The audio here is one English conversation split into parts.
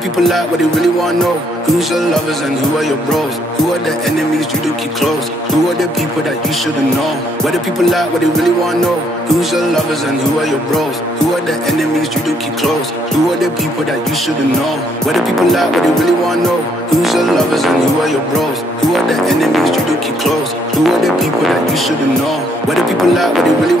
people like? What they really wanna know? Who's your lovers and who are your bros? Who are the enemies you do keep close? Who are the people that you shouldn't know? What the people like? What they really wanna know? Who's your lovers and who are your bros? Who are the enemies you do keep close? Who are the people that you shouldn't know? What the people like? What they really wanna know? Who's your lovers and who are your bros? Who are the enemies you do keep close? Who are the people that you shouldn't know? What people like? What they really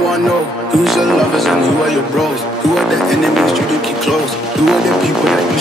wanna know? Who's your lovers and who are your bros? Who are the enemies you do keep close?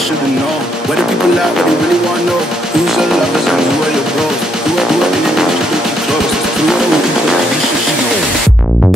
You know? What the people like? What they really wanna know? Who's your lovers and who are your bros? Who are, who are the you keep close? Who are the people that you should know?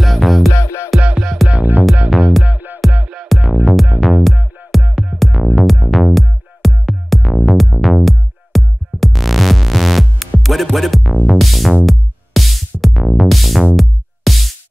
La, la, la, la, la, la, la, la, la, la, la, la, la, la. What the, what the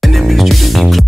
enemies you do keep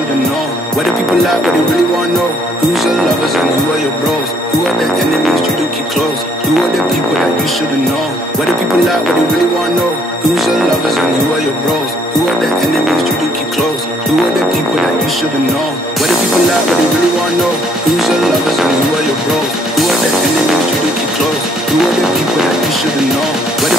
you shouldn't know? What the people like? What they really wanna know? Who's your lovers and who are your bros? Who are the enemies you do keep close? Who are the people that you shouldn't know? What the people like? What they really wanna know? Who's your lovers and who are your bros? Who are the enemies you do keep close? Who are the people that you shouldn't know? What the people like? What they really wanna know? Who's your lovers and who are your bros? Who are the enemies you do keep close? Who are the people that you shouldn't know? What the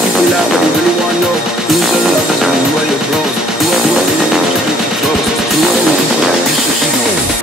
people like? What they really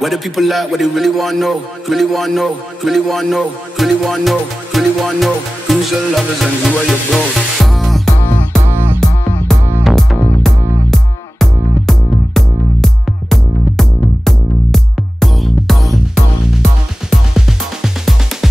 What do people like? What they really want know? Really want know? Really want know? Really want know? Really want know? Who's your lovers and who are your bros?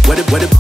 What if, what if